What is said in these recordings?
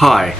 Hi,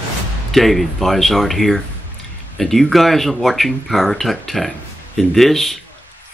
David Vizard here, and you guys are watching Powertec 10. In this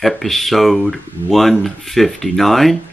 episode 159,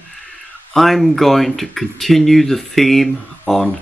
I'm going to continue the theme on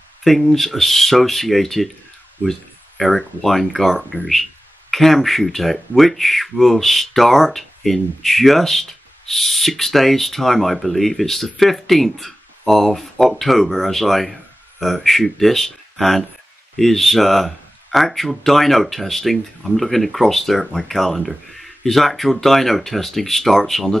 things associated with Eric Weingartner's cam shootout, which will start in just six days' time, I believe. It's the 15th of October as I uh, shoot this, and his uh, actual dyno testing, I'm looking across there at my calendar, his actual dyno testing starts on the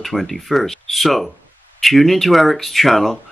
21st. So, tune into Eric's channel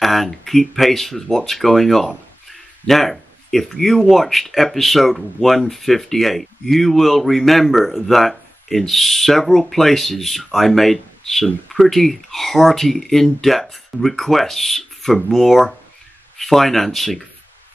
and keep pace with what's going on. Now, if you watched episode 158, you will remember that in several places I made some pretty hearty, in depth requests for more financing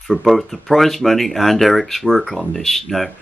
for both the prize money and Eric's work on this. Now,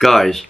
guys,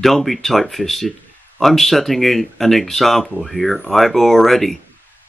don't be tight fisted. I'm setting in an example here. I've already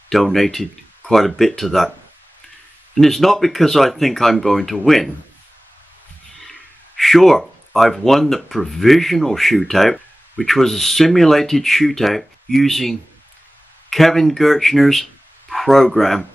donated quite a bit to that. And it's not because I think I'm going to win. Sure, I've won the provisional shootout, which was a simulated shootout using Kevin Gertchner's program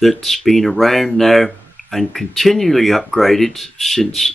that's been around now and continually upgraded since,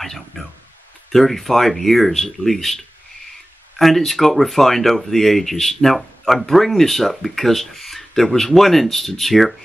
I don't know, 35 years at least. And it's got refined over the ages. Now, I bring this up because there was one instance here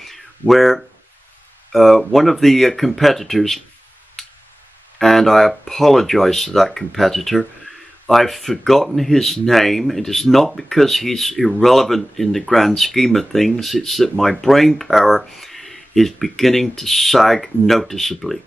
where uh, one of the uh, competitors, and I apologize to that competitor, I've forgotten his name. It is not because he's irrelevant in the grand scheme of things, it's that my brain power is beginning to sag noticeably,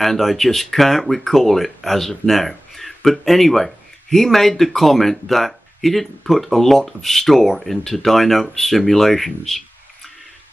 and I just can't recall it as of now. But anyway, he made the comment that he didn't put a lot of store into dyno simulations.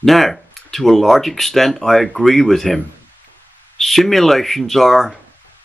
Now, to a large extent, I agree with him. Simulations are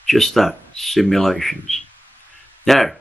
just that simulations. Now,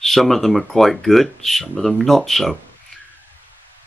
some of them are quite good, some of them not so.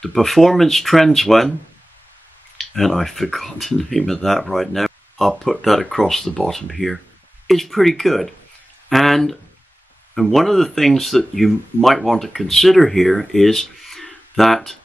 The performance trends one and I forgot the name of that right now. I'll put that across the bottom here. It's pretty good. And, and one of the things that you might want to consider here is that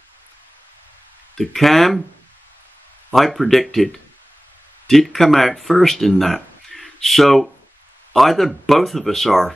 the cam I predicted did come out first in that. So either both of us are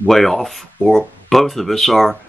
way off or both of us are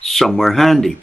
somewhere handy.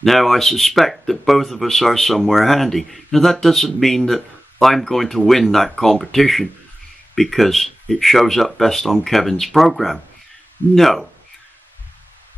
Now, I suspect that both of us are somewhere handy. Now, that doesn't mean that I'm going to win that competition because it shows up best on Kevin's program. No.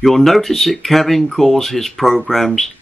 You'll notice that Kevin calls his programs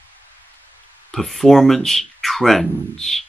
performance trends,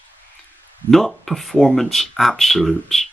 not performance absolutes.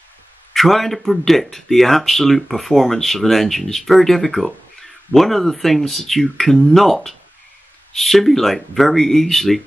Trying to predict the absolute performance of an engine is very difficult. One of the things that you cannot simulate very easily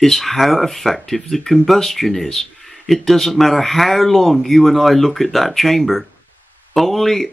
is how effective the combustion is. It doesn't matter how long you and I look at that chamber, only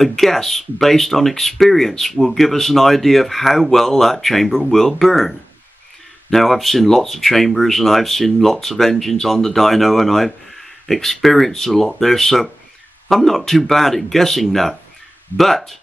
a guess based on experience will give us an idea of how well that chamber will burn. Now, I've seen lots of chambers and I've seen lots of engines on the dyno and I've experienced a lot there, so I'm not too bad at guessing that. But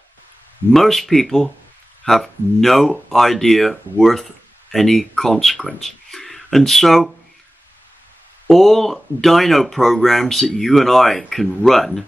most people have no idea worth any consequence. And so all dyno programs that you and I can run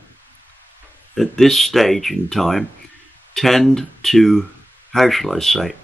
at this stage in time tend to, how shall I say,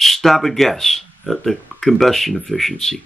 stab a guess at the combustion efficiency.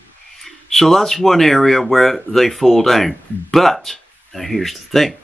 So that's one area where they fall down. But, now here's the thing,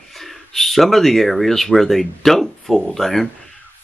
some of the areas where they don't fall down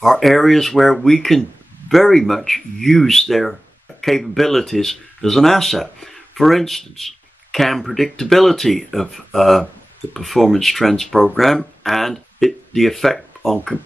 are areas where we can very much use their capabilities as an asset. For instance, CAM predictability of uh, the performance trends program and it, the effect on com-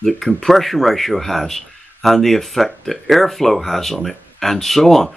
the compression ratio has and the effect that airflow has on it and so on.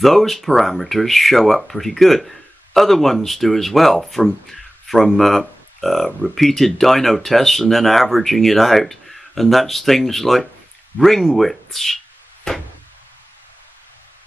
Those parameters show up pretty good. Other ones do as well from, from uh, uh, repeated dyno tests and then averaging it out and that's things like ring widths,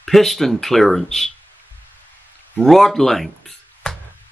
piston clearance, rod length,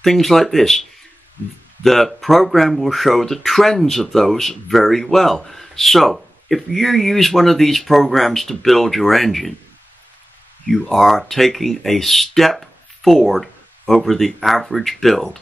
things like this. The program will show the trends of those very well. So if you use one of these programs to build your engine, you are taking a step forward over the average build.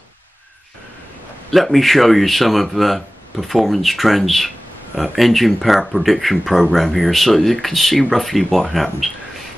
Let me show you some of the Performance Trends uh, engine power prediction program here so you can see roughly what happens.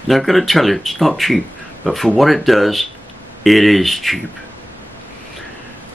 Now I've got to tell you, it's not cheap, but for what it does, it is cheap.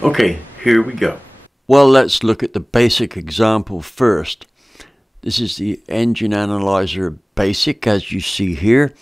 Okay, here we go. Well, let's look at the basic example first. This is the Engine Analyzer Basic, as you see here,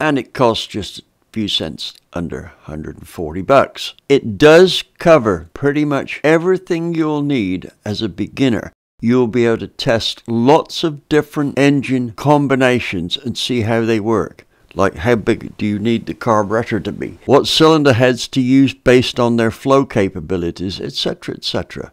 and it costs just a few cents under 140 bucks. It does cover pretty much everything you'll need as a beginner you'll be able to test lots of different engine combinations and see how they work. Like how big do you need the carburetor to be? What cylinder heads to use based on their flow capabilities, etc., etc.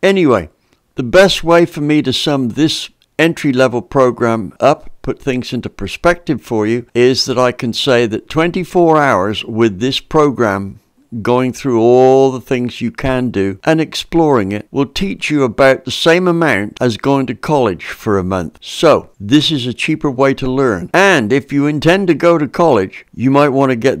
Anyway, the best way for me to sum this entry level program up, put things into perspective for you, is that I can say that 24 hours with this program going through all the things you can do and exploring it will teach you about the same amount as going to college for a month. So, this is a cheaper way to learn. And if you intend to go to college, you might want to get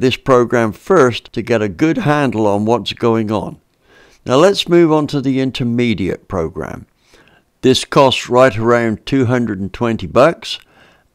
this program first to get a good handle on what's going on. Now, let's move on to the intermediate program. This costs right around 220 bucks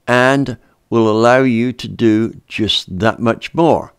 and will allow you to do just that much more.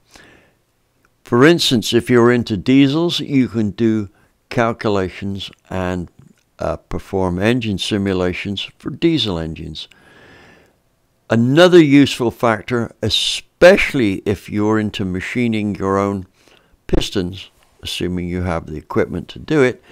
For instance, if you're into diesels, you can do calculations and uh, perform engine simulations for diesel engines. Another useful factor, especially if you're into machining your own pistons, assuming you have the equipment to do it,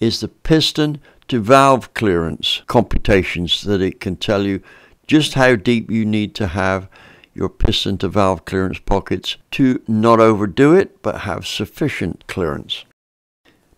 is the piston to valve clearance computations that it can tell you just how deep you need to have your piston to valve clearance pockets to not overdo it but have sufficient clearance.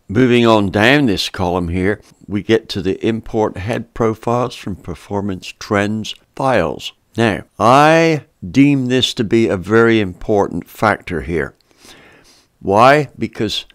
Moving on down this column here, we get to the import head profiles from Performance Trends files. Now, I deem this to be a very important factor here. Why? Because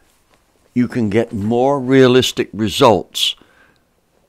you can get more realistic results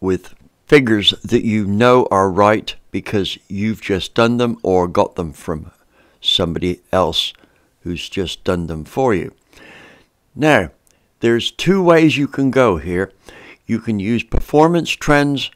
with figures that you know are right because you've just done them or got them from somebody else who's just done them for you. Now, there's two ways you can go here. You can use Performance Trends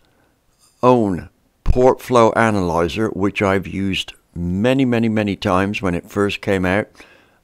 own port flow analyzer, which I've used many, many, many times when it first came out.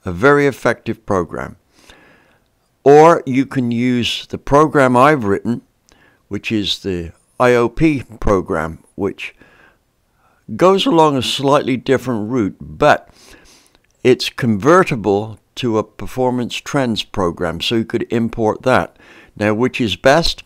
A very effective program. Or you can use the program I've written, which is the IOP program, which goes along a slightly different route, but it's convertible to a performance trends program, so you could import that. Now, which is best?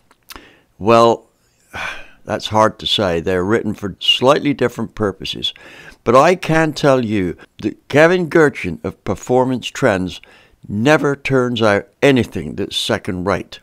Well, that's hard to say. They're written for slightly different purposes. But I can tell you that Kevin Gertgen of Performance Trends never turns out anything that's second rate.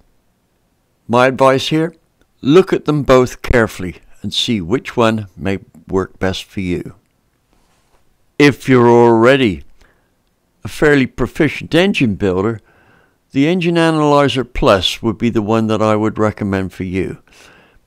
My advice here Look at them both carefully and see which one may work best for you. If you're already a fairly proficient engine builder, the Engine Analyzer Plus would be the one that I would recommend for you.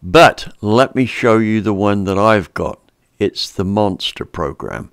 But let me show you the one that I've got. It's the Monster program.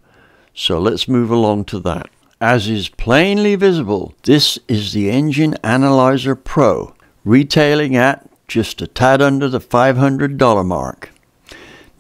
So let's move along to that. As is plainly visible, this is the Engine Analyzer Pro, retailing at just a tad under the $500 mark.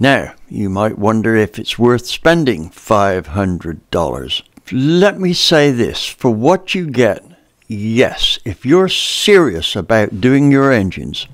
Now, you might wonder if it's worth spending $500. Let me say this for what you get, yes, if you're serious about doing your engines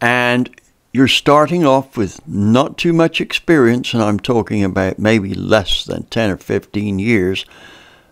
and you're starting off with not too much experience, and I'm talking about maybe less than 10 or 15 years,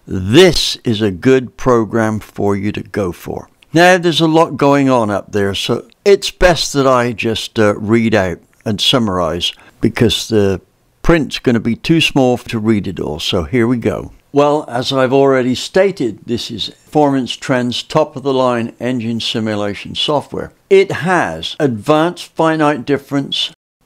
this is a good program for you to go for. Now, there's a lot going on up there, so it's best that I just uh, read out and summarize because the print's going to be too small to read it all. So here we go. Well, as I've already stated, this is Performance Trends top of the line engine simulation software. It has advanced finite difference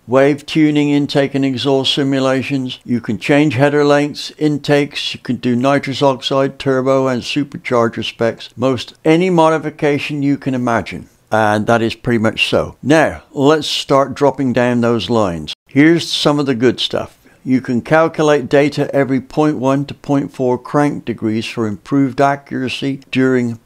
wave tuning, intake and exhaust simulations. You can change header lengths, intakes. You can do nitrous oxide, turbo and supercharger specs. Most any modification you can imagine. And that is pretty much so. Now, let's start dropping down those lines. Here's some of the good stuff. You can calculate data every 0.1 to 0.4 crank degrees for improved accuracy during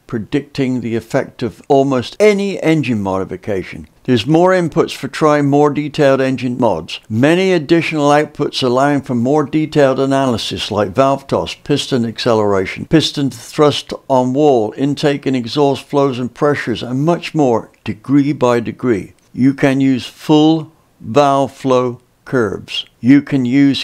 predicting the effect of almost any engine modification. There's more inputs for trying more detailed engine mods. Many additional outputs allowing for more detailed analysis like valve toss, piston acceleration, piston thrust on wall, intake and exhaust flows and pressures, and much more degree by degree. You can use full valve flow curves. You can use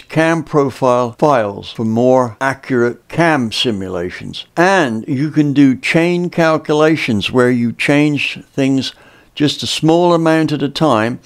cam profile files for more accurate cam simulations. And you can do chain calculations where you change things just a small amount at a time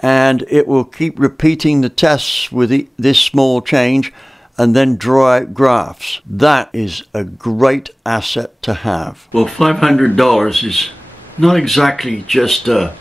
and it will keep repeating the tests with this small change and then draw out graphs. That is a great asset to have. Well, $500 is not exactly just a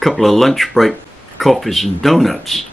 couple of lunch break coffees and donuts.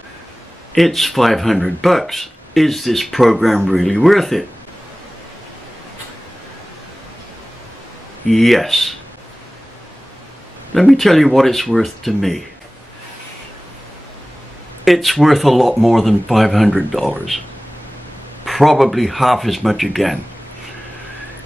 It's 500 bucks. Is this program really worth it? Yes. Let me tell you what it's worth to me. It's worth a lot more than $500. Probably half as much again.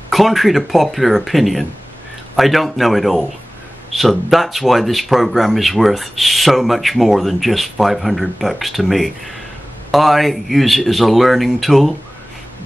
Contrary to popular opinion, I don't know it all. So that's why this program is worth so much more than just 500 bucks to me. I use it as a learning tool.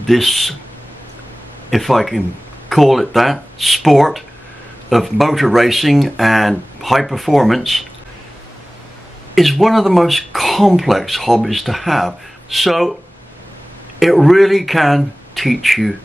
This, if I can call it that, sport of motor racing and high performance is one of the most complex hobbies to have. So it really can teach you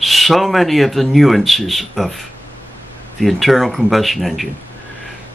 so many of the nuances of the internal combustion engine.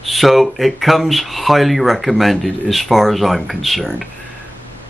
So it comes highly recommended as far as I'm concerned.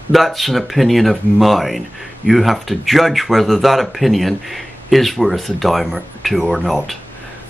That's an opinion of mine. You have to judge whether that opinion is worth a dime or two or not.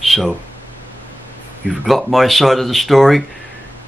So you've got my side of the story.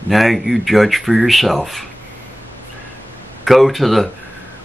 Now you judge for yourself. Go to the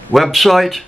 website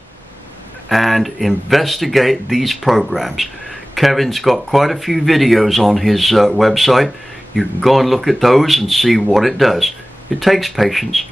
and investigate these programs. Kevin's got quite a few videos on his uh, website. You can go and look at those and see what it does. It takes patience,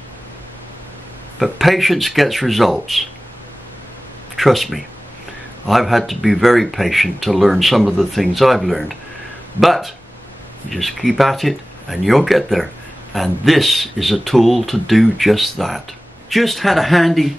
but patience gets results. Trust me, I've had to be very patient to learn some of the things I've learned. But just keep at it and you'll get there. And this is a tool to do just that. Just had a handy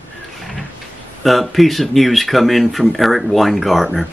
uh, piece of news come in from Eric Weingartner.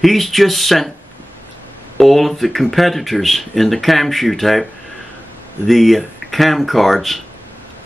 He's just sent all of the competitors in the cam shootout the cam cards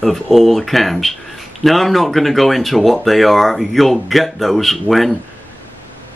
of all the cams. Now I'm not going to go into what they are. You'll get those when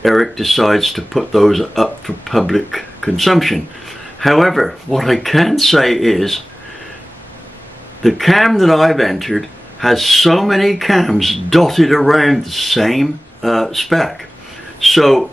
Eric decides to put those up for public consumption. However, what I can say is the cam that I've entered has so many cams dotted around the same uh, spec so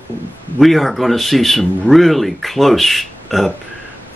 we are going to see some really close uh,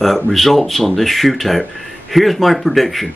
uh, results on this shootout. Here's my prediction.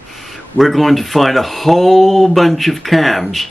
We're going to find a whole bunch of cams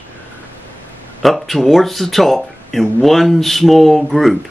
up towards the top in one small group.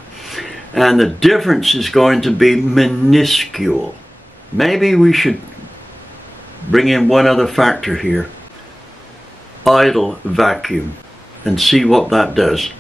And the difference is going to be minuscule. Maybe we should bring in one other factor here. Idle vacuum and see what that does.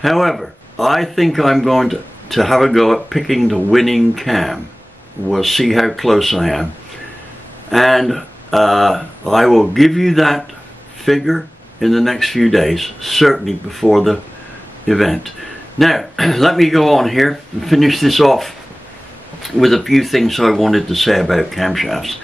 However, I think I'm going to, to have a go at picking the winning cam. We'll see how close I am. And uh, I will give you that figure in the next few days, certainly before the event. Now, let me go on here and finish this off with a few things I wanted to say about camshafts.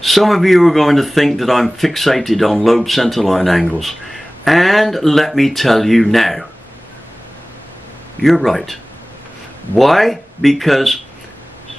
Some of you are going to think that I'm fixated on lobe centerline angles. And let me tell you now, you're right. Why? Because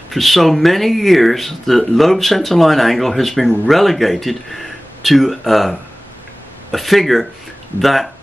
for so many years, the lobe centerline angle has been relegated to a, a figure that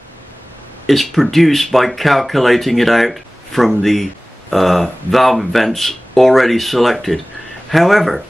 is produced by calculating it out from the uh, valve events already selected. However,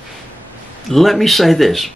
let me say this.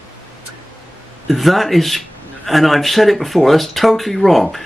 that is, and I've said it before, that's totally wrong.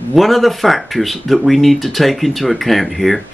One of the factors that we need to take into account here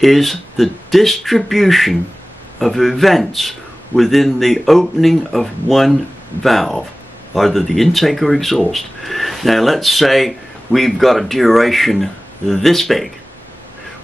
is the distribution of events within the opening of one valve, either the intake or exhaust. Now let's say we've got a duration this big.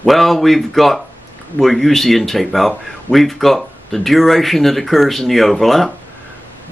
Well, we've got, we'll use the intake valve, we've got the duration that occurs in the overlap,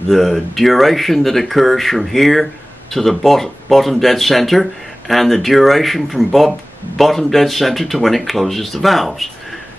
the duration that occurs from here to the bottom, bottom dead center, and the duration from bottom dead center to when it closes the valves.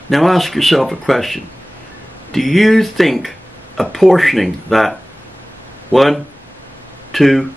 Now ask yourself a question. Do you think apportioning that one, two,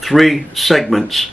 three segments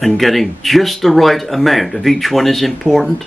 and getting just the right amount of each one is important?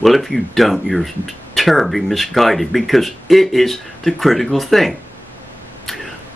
Well, if you don't, you're terribly misguided because it is the critical thing.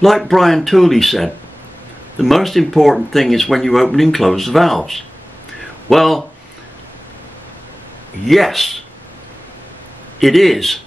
Like Brian Tooley said, the most important thing is when you open and close the valves. Well, yes, it is.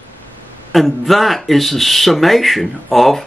And that is the summation of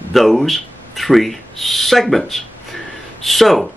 those three segments. So,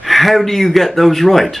how do you get those right?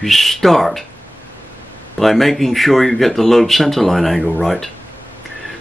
You start by making sure you get the lobe centerline angle right.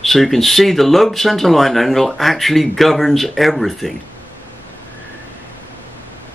So you can see the lobe centerline angle actually governs everything.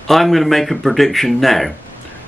I'm going to make a prediction now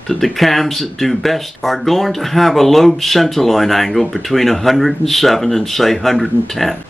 that the cams that do best are going to have a lobe centerline angle between 107 and say 110.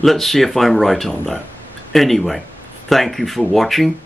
Let's see if I'm right on that. Anyway, thank you for watching.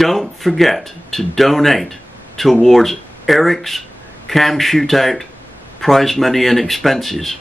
Don't forget to donate towards Eric's cam shootout prize money and expenses.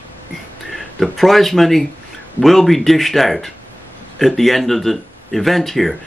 The prize money will be dished out at the end of the event here.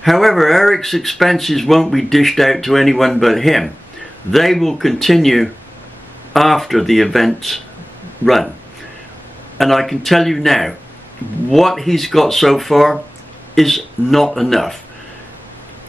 However, Eric's expenses won't be dished out to anyone but him. They will continue after the event's run. And I can tell you now, what he's got so far is not enough.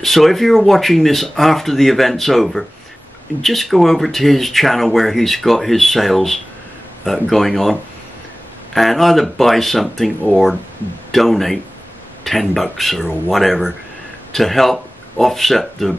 So if you're watching this after the event's over, just go over to his channel where he's got his sales uh, going on and either buy something or donate 10 bucks or whatever to help offset the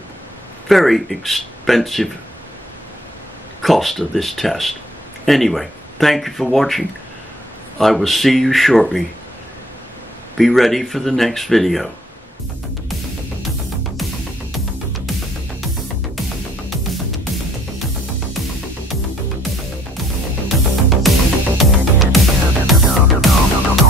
very expensive cost of this test. Anyway, thank you for watching. I will see you shortly. Be ready for the next video.